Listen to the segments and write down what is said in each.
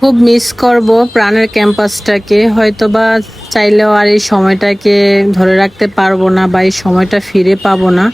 খুব মিস করব প্রাণের ক্যাম্পাসটাকে হয়তোবা চাইলেও আর এই সময়টাকে ধরে রাখতে পারব না বা এই সময়টা ফিরে পাবো না।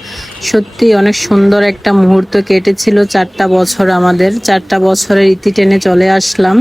সত্যি অনেক সুন্দর একটা মুহূর্ত কেটেছিল চারটা বছর আমাদের। চারটা বছরের ইতি টেনে চলে আসলাম।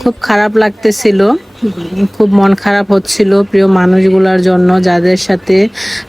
খুব খারাপ লাগতেছিল, খুব মন খারাপ হচ্ছিল প্রিয় মানুষগুলোর জন্য যাদের সাথে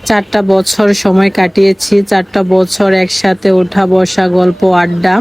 চারটা বছর সময় কাটিয়েছি। চারটা বছর একসাথে ওঠা বসা গল্প, আড্ডা।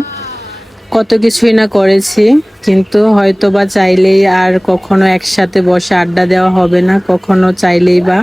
কত কিছুই না করেছি, কিন্তু হয়তো বা চাইলেই আর কখনো একসাথে বসে আড্ডা দেওয়া হবে না, কখনো চাইলেই বা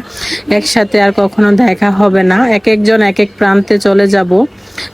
একসাথে আর কখনো দেখা হবে না। এক একজন এক এক প্রান্তে চলে যাব।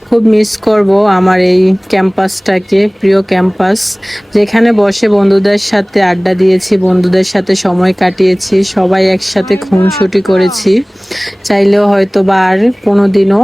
খুব মিস করব আমার এই ক্যাম্পাসটাকে প্রিয় ক্যাম্পাস যেখানে বসে বন্ধুদের সাথে আড্ডা দিয়েছি, বন্ধুদের সাথে সময় কাটিয়েছি, সবাই একসাথে খুনসুটি করেছি। চাইলেও হয়তো বা আর কোনো দিনও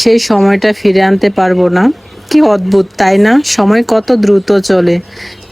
সেই সময়টা ফিরে আনতে পারব না। কি অদ্ভুত, তাই না? সময় কত দ্রুত চলে।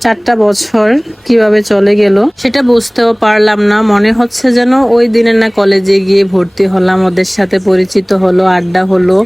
চারটা বছর কীভাবে চলে গেল? সেটা বুঝতেও পারলাম না। মনে হচ্ছে যেন ওই দিনে না কলেজে গিয়ে ভর্তি হলাম। ওদের সাথে পরিচিত হলো, আড্ডা হলো।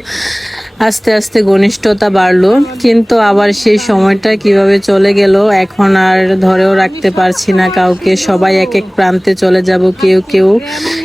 আস্তে আস্তে ঘনিষ্ঠতা বাড়লো। কিন্তু আবার সেই সময়টা কীভাবে চলে গেল, এখন আর ধরেও রাখতে পারছি না কাউকে। সবাই এক এক প্রান্তে চলে যাব, কেউ কেউ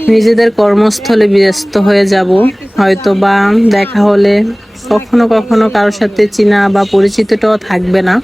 নিজেদের কর্মস্থলে ব্যস্ত হয়ে যাব। হয়তো বা দেখা হলে কখনো কখনো কারোর সাথে চিনা বা পরিচিতটাও থাকবে না।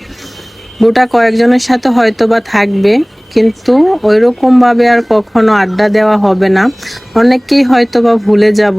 গোটা কয়েকজনের সাথে হয়তো বা থাকবে, কিন্তু ওইরকম ভাবে আর কখনো আড্ডা দেওয়া হবে না। অনেককেই হয়তো বা ভুলে যাব,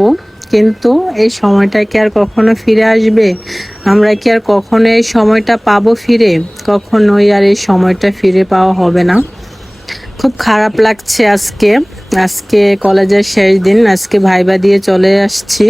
কিন্তু এই সময়টা কি আর কখনো ফিরে আসবে? আমরা কি আর কখনো এই সময়টা পাবো ফিরে? কখনোই আর এই সময়টা ফিরে পাওয়া হবে না। খুব খারাপ লাগছে আজকে। আজকে কলেজের শেষ দিন, আজকে ভাইবা দিয়ে চলে আসছি।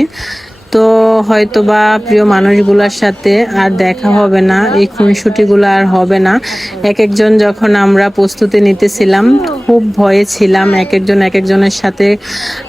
তো হয়তো বা প্রিয় মানুষগুলোর সাথে আর দেখা হবে না, এই খুনসুটিগুলো আর হবে না। এক একজন যখন আমরা প্রস্তুতি নিতেছিলাম, খুব ভয়ে ছিলাম এক একজন এক একজনের সাথে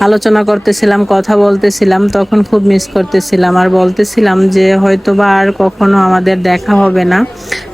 আলোচনা করতেছিলাম, কথা বলতেছিলাম, তখন খুব মিস করতেছিলাম আর বলতেছিলাম যে হয়তো বা আর কখনো আমাদের দেখা হবে না।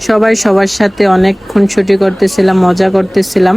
সবাই সবার সাথে অনেক খুনসুটি করতেছিলাম, মজা করতেছিলাম।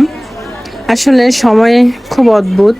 আসলে সময় খুব অদ্ভুত।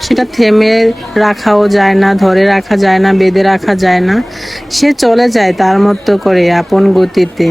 সেটা থেমে রাখাও যায় না, ধরে রাখা যায় না, বেঁধে রাখা যায় না। সে চলে যায় তার মতো করে আপন গতিতে।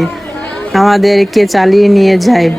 আমাদেরকে চালিয়ে নিয়ে যায়।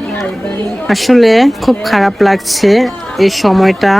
আসলে খুব খারাপ লাগছে এই সময়টা।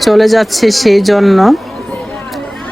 চলে যাচ্ছে সেই জন্য।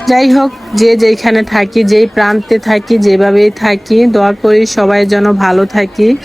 যাই হোক, যে যেখানে থাকি, যেই প্রান্তে থাকি, যেভাবেই থাকি, দোয়া করি সবাই যেন ভালো থাকি।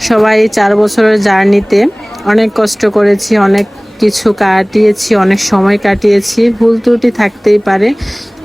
সবাই চার বছরের জার্নিতে অনেক কষ্ট করেছি, অনেক কিছু কাটিয়েছি, অনেক সময় কাটিয়েছি। ভুল ত্রুটি থাকতেই পারে।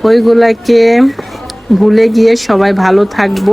ওইগুলাকে ভুলে গিয়ে সবাই ভালো থাকব।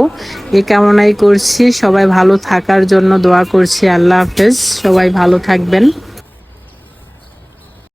এ কামনাই করছি। সবাই ভালো থাকার জন্য দোয়া করছি। আল্লাহ হাফেজ। সবাই ভালো থাকবেন।